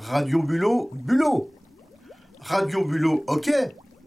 Radio Bulot, Bulot. Radio Bulot, ok,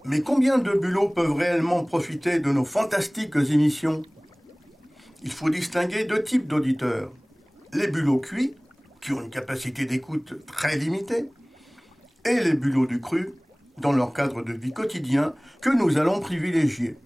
mais combien de bulots peuvent réellement profiter de nos fantastiques émissions? Il faut distinguer deux types d'auditeurs. Les bulots cuits, qui ont une capacité d'écoute très limitée, et les bulots du cru, dans leur cadre de vie quotidien, que nous allons privilégier.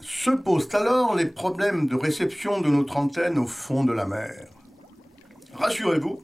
Se posent alors les problèmes de réception de notre antenne au fond de la mer. Rassurez-vous,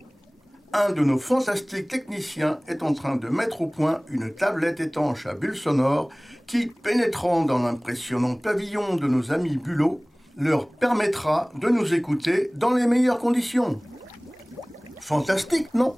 un de nos fantastiques techniciens est en train de mettre au point une tablette étanche à bulles sonores qui, pénétrant dans l'impressionnant pavillon de nos amis bulots, leur permettra de nous écouter dans les meilleures conditions. Fantastique, non?